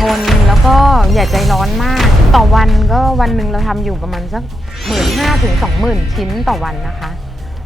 ทนแล้วก็อย่าใจร้อนมาก ต่อวันก็วันหนึ่งเราทำอยู่ประมาณสักหมื่นห้าถึงสองหมื่นชิ้นต่อวันนะคะ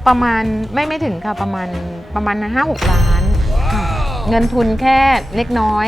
ประมาณไม่ไม่ถึงค่ะประมาณประมาณห้าหกล้านค่ะเงินทุนแค่เล็กน้อย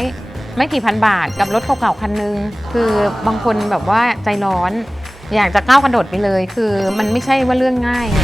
ไม่กี่พันบาทกับรถเก่าๆคันนึง คือบางคนแบบว่าใจร้อน อยากจะก้าวกระโดดไปเลย คือมันไม่ใช่ว่าเรื่องง่ายไง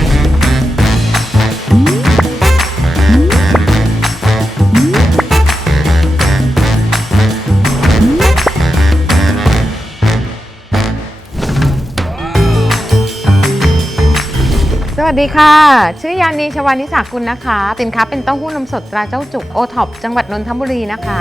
สวัสดีค่ะ ชื่อยานีชวานิสากุลนะคะ สินค้าเป็นเต้าหู้นมสดตราเจ้าจุกโอท็อปจังหวัดนนทบุรีนะคะ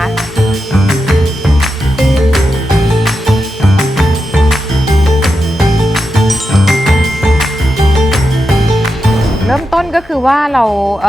เริ่มต้นก็คือว่าเราเ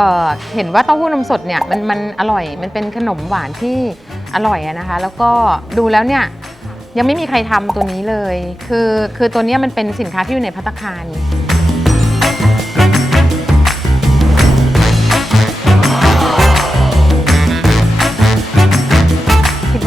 เห็นว่าเต้าหู้นมสดเนี่ยมันมันอร่อยมันเป็นขนมหวานที่อร่อยนะคะ แล้วก็ดูแล้วเนี่ยยังไม่มีใครทำตัวนี้เลย คือคือตัวนี้มันเป็นสินค้าที่อยู่ในพัตตาคาร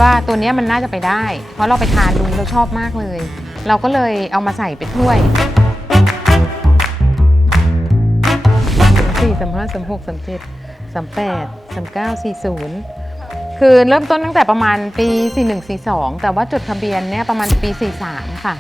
ว่าตัวนี้มันน่าจะไปได้ เพราะเราไปทานดูเราชอบมากเลย เราก็เลยเอามาใส่ไปถ้วยสี่สามห้าสามหกสามเจ็ดสามแปดสามเก้าสี่ศูนย์คือเริ่มต้นตั้งแต่ประมาณปี 4142 แต่ว่าจดทะเบียนเนี่ยประมาณปี 43 ค่ะ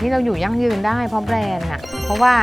ที่เราอยู่ยั่งยืนได้เพราะแบรนด์อะเพราะว่า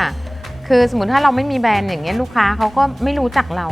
คือสมมติถ้าเราไม่มีแบรนด์อย่างเงี้ยลูกค้าเขาก็ไม่รู้จักเรา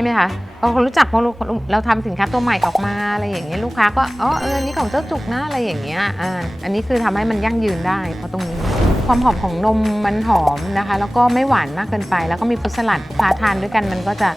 ช่ไหมคะพอเขารู้จักพอเราเราทำสินค้าตัวใหม่ออกมาอะไรอย่างเงี้ยลูกค้าก็อ๋อเออนี่ของเจ้าจุกนะอะไรอย่างเงี้ยอ่าอันนี้คือทำให้มันยั่งยืนได้เพราะตรงนี้ ความหอมของนมมันหอมนะคะ แล้วก็ไม่หวานมากเกินไป แล้วก็มีฟรุตสลัดพาทานด้วยกันมันก็จะ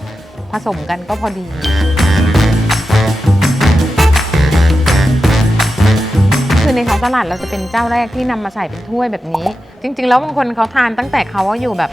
ผสมกันก็พอดีคือในท้องตลาดเราจะเป็นเจ้าแรกที่นำมาใส่เป็นถ้วยแบบนี้ จริง ๆ แล้วบางคนเขาทานตั้งแต่เขาอยู่แบบ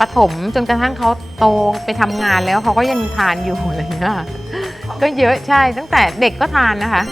ประถมจนกระทั่งเขาโตไปทำงานแล้วเขาก็ยังทานอยู่อะไรเงี้ยก็เยอะใช่ตั้งแต่เด็กก็ทานนะคะ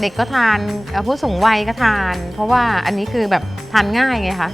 เด็กก็ทานเอ่อผู้สูงวัยก็ทาน เพราะว่าอันนี้คือแบบทานง่ายไงคะ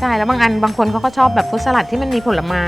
ใช่แล้วบางอันบางคนเขาก็ชอบแบบฟรุตสลัดที่มันมีผลไม้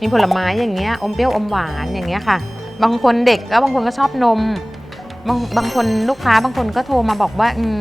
มีผลไม้อย่างเงี้ยอมเปรี้ยวอมหวานอย่างเงี้ยค่ะ บางคนเด็กก็บางคนก็ชอบนม บางบางคนลูกค้าบางคนก็โทรมาบอกว่าอืม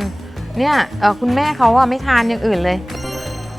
เนี่ยเอ่อคุณแม่เขาอะไม่ทานอย่างอื่นเลย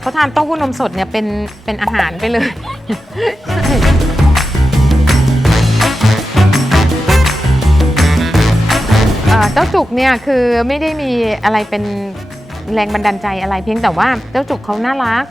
เขาทานเต้าหู้นมสดเนี่ยเป็นเป็นอาหารไปเลยเอ่อเจ้าจุกเนี่ยคือไม่ได้มีอะไรเป็นแรงบันดาลใจอะไรเพียงแต่ว่าเจ้าจุกเขาน่ารัก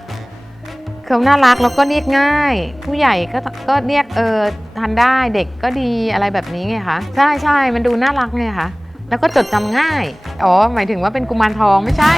เขาน่ารักแล้วก็เรียกง่าย ผู้ใหญ่ก็ก็เรียกเออทานได้เด็กก็ดีอะไรแบบนี้ไงคะใช่ใช่มันดูน่ารักไงคะ แล้วก็จดจำง่าย อ๋อ หมายถึงว่าเป็นกุมารทองไม่ใช่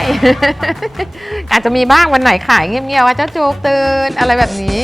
อาจจะมีบ้างวันไหนขายเงียบๆว่าเจ้าจูกตื่นอะไรแบบนี้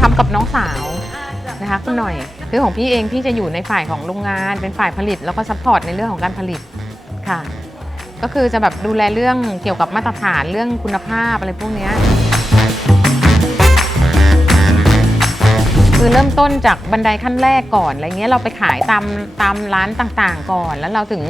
ทำกับน้องสาวนะคะคุณหน่อย คือของพี่เองพี่จะอยู่ในฝ่ายของโรงงานเป็นฝ่ายผลิต แล้วก็ซัพพอร์ตในเรื่องของการผลิตค่ะ ก็คือจะแบบดูแลเรื่องเกี่ยวกับมาตรฐานเรื่องคุณภาพอะไรพวกนี้ คือเริ่มต้นจากบันไดขั้นแรกก่อนอะไรเงี้ยเราไปขายตามตามร้านต่างๆ ก่อน แล้วเราถึง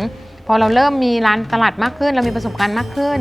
พอเราเริ่มมีร้านตลาดมากขึ้น เรามีประสบการณ์มากขึ้น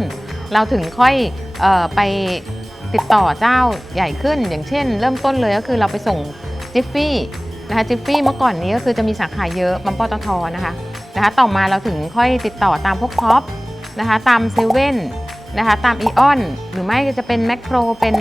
เราถึงค่อยออไปติดต่อเจ้าใหญ่ขึ้น อย่างเช่น เริ่มต้นเลยก็คือเราไปส่งจิฟฟี่นะคะจิฟฟี่เมื่อก่อนนี้ก็คือจะมีสาขาเยอะมัมปตทนะคะนะคะต่อมาเราถึงค่อยติดต่อตามพวกท็อปนะคะตามเซเว่นนะคะตามอีออนหรือไม่ก็จะเป็นแมคโครเป็น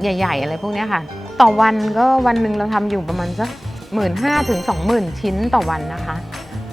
ใหญ่ ๆ อะไรพวกนี้ค่ะ ต่อวันก็วันหนึ่งเราทำอยู่ประมาณสักหมื่นห้าถึงสองหมื่นชิ้นต่อวันนะคะ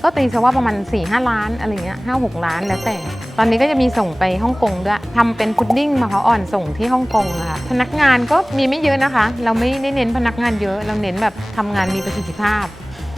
ก็ตีซะว่าประมาณ4ี่ห้าล้านอะไรเงี้ยห้าหกล้านแล้วแต่ ตอนนี้ก็จะมีส่งไปฮ่องกงด้วยทำเป็นพุดดิ้งมะพร้าวอ่อนส่งที่ฮ่องกงค่ะพนักงานก็มีไม่เยอะนะคะ เราไม่ได้เน้นพนักงานเยอะ เราเน้นแบบทำงานมีประสิทธิภาพ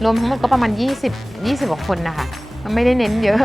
รวมทั้งหมดก็ประมาณ 20 20กว่าคนนะคะไม่ได้เน้นเยอะ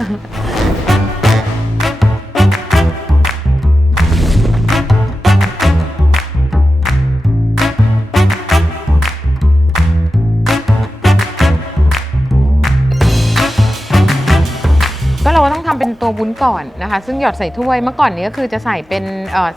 ตัววุ้นก่อนนะคะ ซึ่งหยอดใส่ถ้วยเมื่อก่อนนี้ก็คือจะใส่เป็น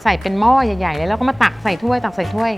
ใส่เป็นหม้อใหญ่ๆเลยแล้วก็มาตักใส่ถ้วยตักใส่ถ้วย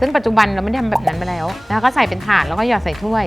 ซึ่งปัจจุบันเราไม่ได้ทำแบบนั้นไปแล้วนะคะก็ใส่เป็นถาดแล้วก็หยอดใส่ถ้วย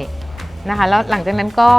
นะคะแล้วหลังจากนั้นก็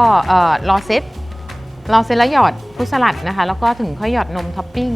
รอเซตรอเซตแล้วหยอดพุทสลัดนะคะ แล้วก็ถึงค่อยหยอดนมท็อปปิ้ง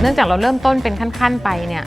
เนื่องจากเราเริ่มต้นเป็นขั้นๆไปเนี่ย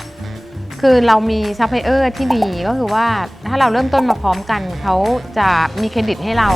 คือเรามีซัพพลายเออร์ที่ดีก็คือว่าถ้าเราเริ่มต้นมาพร้อมกันเขาจะมีเครดิตให้เรา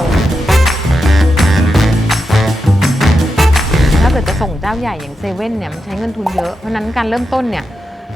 ถ้าเกิดจะส่งเจ้าใหญ่อย่างเซเว่นเนี่ยมันใช้เงินทุนเยอะ เพราะนั้นการเริ่มต้นเนี่ย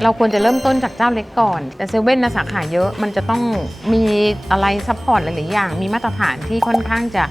เราควรจะเริ่มต้นจากเจ้าเล็กก่อน แต่เซเว่นนะสาขาเยอะมันจะต้องมีอะไรซัพพอร์ตหลายๆอย่าง มีมาตรฐานที่ค่อนข้างจะ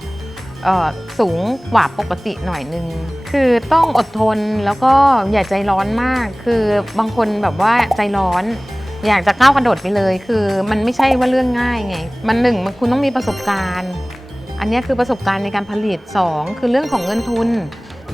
สูงกว่าปกติหน่อยนึง คือต้องอดทนแล้วก็อย่าใจร้อนมาก คือบางคนแบบว่าใจร้อน อยากจะก้าวกระโดดไปเลย คือมันไม่ใช่ว่าเรื่องง่ายไง มันหนึ่งมันคุณต้องมีประสบการณ์ อันนี้คือประสบการณ์ในการผลิต 2 คือเรื่องของเงินทุน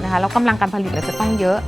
นะคะแล้วกำลังการผลิตเราจะต้องเยอะ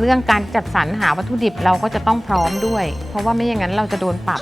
เรื่องการจัดสรรหาวัตถุดิบเราก็จะต้องพร้อมด้วย เพราะว่าไม่อย่างนั้นเราจะโดนปรับ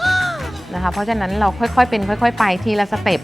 นะคะ เพราะฉะนั้นเราค่อยๆเป็น ค่อย ๆ ไปทีละสเต็ป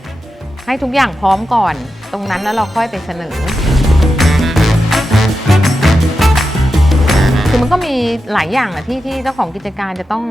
ให้ทุกอย่างพร้อมก่อน ตรงนั้นแล้วเราค่อยไปเสนอ คือมันก็มีหลายอย่างอะที่ที่เจ้าของกิจการจะต้อง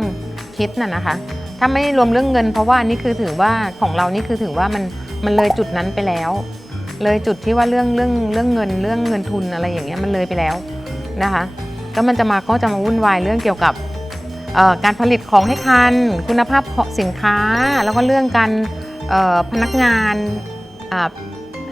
คิดน่ะนะคะ ถ้าไม่รวมเรื่องเงิน เพราะว่านนี้คือถือว่าของเรานี่คือถือว่ามันมันเลยจุดนั้นไปแล้ว เลยจุดที่ว่าเรื่องเรื่องเรื่องเงินเรื่องเงินทุนอะไรอย่างเงี้ยมันเลยไปแล้วนะคะก็มันจะมาก็จะมาวุ่นวายเรื่องเกี่ยวกับการผลิตของให้ทัน คุณภาพสินค้าแล้วก็เรื่องการ พนักงาน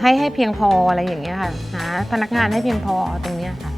ให้ให้เพียงพออะไรอย่างเงี้ยค่ะหาพนักงานให้เพียงพอตรงเนี้ยค่ะ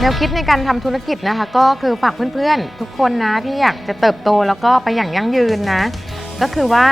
แนวคิดในการทำธุรกิจนะคะ ก็คือฝากเพื่อนๆ ทุกคนนะที่อยากจะเติบโตแล้วก็ไปอย่างยั่งยืนนะ ก็คือว่า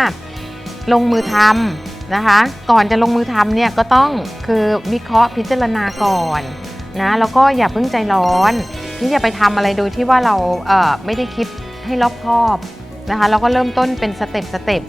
ลงมือทำนะคะ ก่อนจะลงมือทำเนี่ยก็ต้องคือวิเคราะห์พิจารณาก่อนนะแล้วก็อย่าเพิ่งใจร้อนที่จะไปทำอะไรโดยที่ว่าเราเไม่ได้คิด ให้รอบคอบนะคะแล้วก็เริ่มต้นเป็นสเต็ปสเต็ป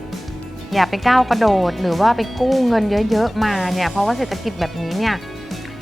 อย่าไปก้าวกระโดด หรือว่าไปกู้เงินเยอะๆมาเนี่ยเพราะว่าเศรษฐกิจแบบนี้เนี่ย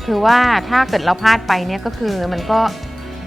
คือว่าถ้าเกิดเราพลาดไปเนี่ยก็คือมันก็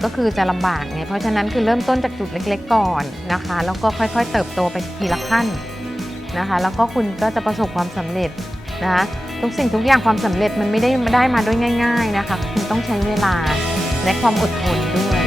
ก็คือจะลำบากไงเพราะฉะนั้นคือเริ่มต้นจากจุดเล็กๆก่อนนะคะแล้วก็ค่อยๆ เติบโตไปทีละขั้นนะคะแล้วก็คุณก็จะประสบความสำเร็จนะคะทุกสิ่งทุกอย่างความสำเร็จมันไม่ได้มาได้มาด้วยง่าย ๆนะคะ คุณต้องใช้เวลาและความอดทนด้วย